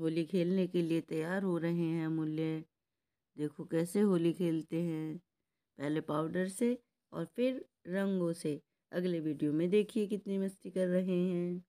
होली खेलने के लिए तैयार हो रहे हैं अमूल्य। देखो कैसे होली खेलते हैं। पहले पाउडर से और फिर रंगों से। अगले वीडियो में देखिए कितनी मस्ती कर रहे हैं।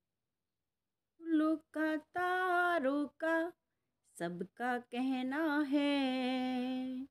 लोग का तारों का सबका कहना है।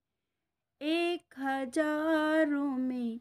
एक हज़ारों में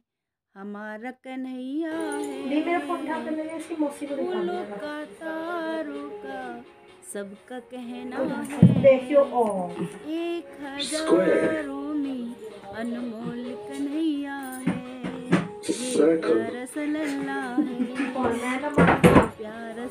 हमारा कन्हैया है। फूलों का तारों का सबका कहना है। एक हज़ारों में अनमोल कन्हैया है। ये प्यारा सलल्ला है। प्यारा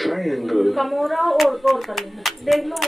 है। कमोरा और और कर लेना। देख लो।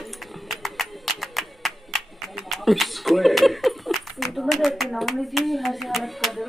Square. तुम्हें देखती ना उन्हें जी हर हालत कर दे।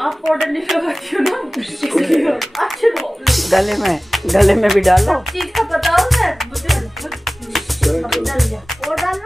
आप पाउडर नहीं लगाती हो ना अच्छे गले में गले में भी डालो। चीज़ का पता हो मुझे Circle. डाल दिया और डालना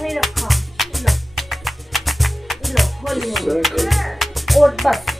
नहीं रखा. और बस।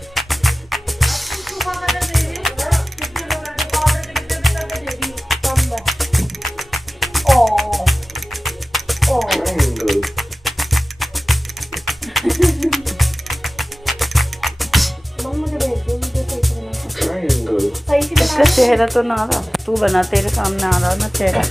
इसका चेहरा तो ना रहा तू बना तेरे सामने आ रहा ना चेहरा।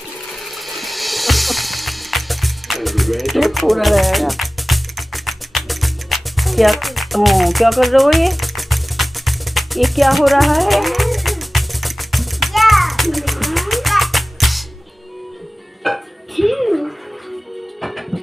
ये पूरा रहेगा। क्या हाँ क्या कर रहे हो ये? ये क्या हो रहा है?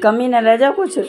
कमी न रह जा कुछ।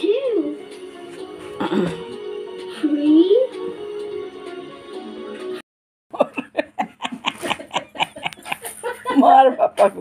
मार पापा को।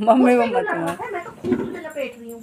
मम्मी को मत मार। मैं लपेट रही हूँ।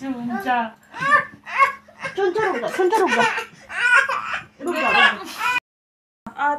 चुनचा रुक जा चुनचा रुक जा। रुक जा, रुक जा। आज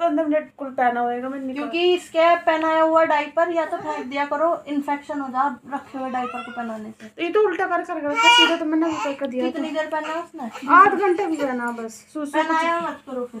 पंद्रह मिनट कुल पहना होएगा मैं क्योंकि इसके पहनाया हुआ डाइपर या तो फेंक दिया करो इन्फेक्शन हो जा रखे हुए डाइपर को पहनाने से। ये तो उल्टा कर कर रखा सीधा तो मैंने कर दिया कितनी देर पहना उसने? आठ घंटे भी पहना बस। पहनाया मत करो फिर।